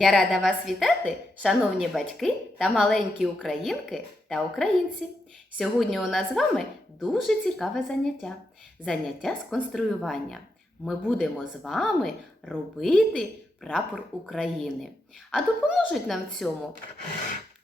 Я рада вас вітати, шановні батьки та маленькі українки та українці. Сьогодні у нас з вами дуже цікаве заняття заняття з конструювання. Ми будемо з вами робити прапор України. А допоможуть нам в цьому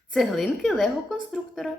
цеглинки Лего конструктора.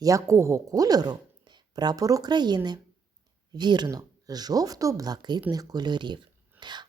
Якого кольору прапор України? Вірно, жовто-блакитних кольорів.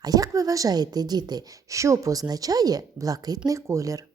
А як ви вважаєте, діти, що позначає блакитний колір?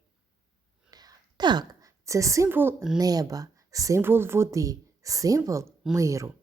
Так, це символ неба, символ води, символ миру.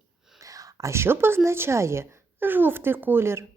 А що позначає жовтий колір?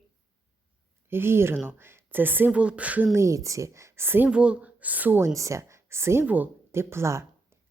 Вірно, це символ пшениці, символ сонця, символ тепла,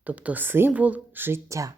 тобто символ життя.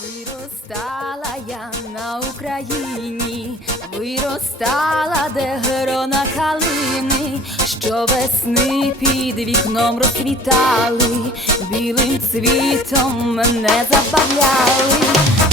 Виростала я на Україні, виростала, де грона калини, що весни під вікном розквітали, білим цвітом мене забавляли,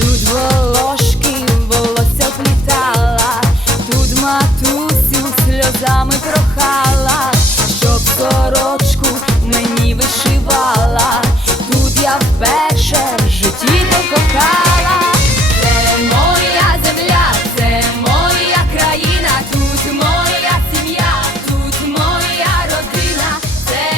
тут волошки волосся плітала, тут матусю сльозами прохала,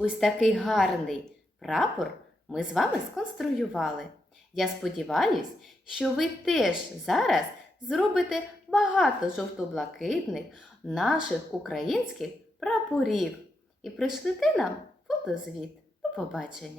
Ось такий гарний прапор ми з вами сконструювали. Я сподіваюсь, що ви теж зараз зробите багато жовто-блакитних наших українських прапорів і прийшлите нам фотозвіт. До побачення!